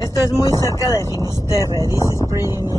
Esto es muy cerca de Finisterre, dice Pretty Near.